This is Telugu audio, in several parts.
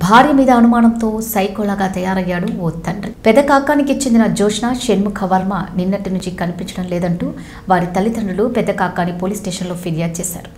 భార్య మీద అనుమానంతో సైకోలాగా తయారయ్యాడు ఓ తండ్రి. పెద్ద కాకానికి చెందిన జోష్న షణ్ముఖ వర్మ నిన్నటి నుంచి కనిపించడం లేదంటూ వారి తల్లిదండ్రులు పెద్ద కాకాని పోలీస్ స్టేషన్లో ఫిర్యాదు చేశారు.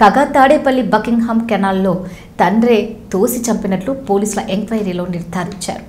కాగా తాడేపల్లి బకింగ్హామ్ కెనాల్లో తండ్రే తోసి చంపినట్లు పోలీసుల ఎంక్వైరీలో నిర్ధారించారు.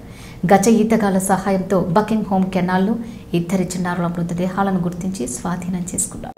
గజ ఈతగాల సహాయంతో బకింగ్హోమ్ కెనాల్లో ఇద్దరి చిన్నారుల మృతదేహాలను గుర్తించి స్వాధీనం చేసుకున్నారు.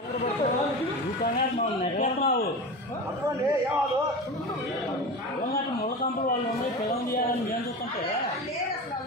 ఉన్నాయి పిల్లలు తీయాలని మేము చూస్తుంటే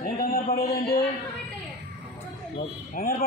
నేను కంగారు పడేదేంటి కంగారు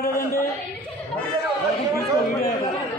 వీడియో.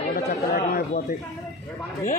కూడా చక్కలేకమైపోతాయి ఏ?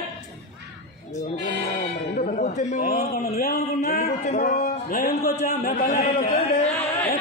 నువ్వేమనుకున్నా మేము? ఎందుకు వచ్చా మేము? పని లేకుండా వచ్చా. ఏ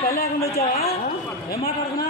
వచ్చావా? ఏం మాట్లాడుకున్నా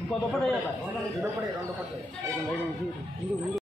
ఇంకో దుప్పటి వేయాలి.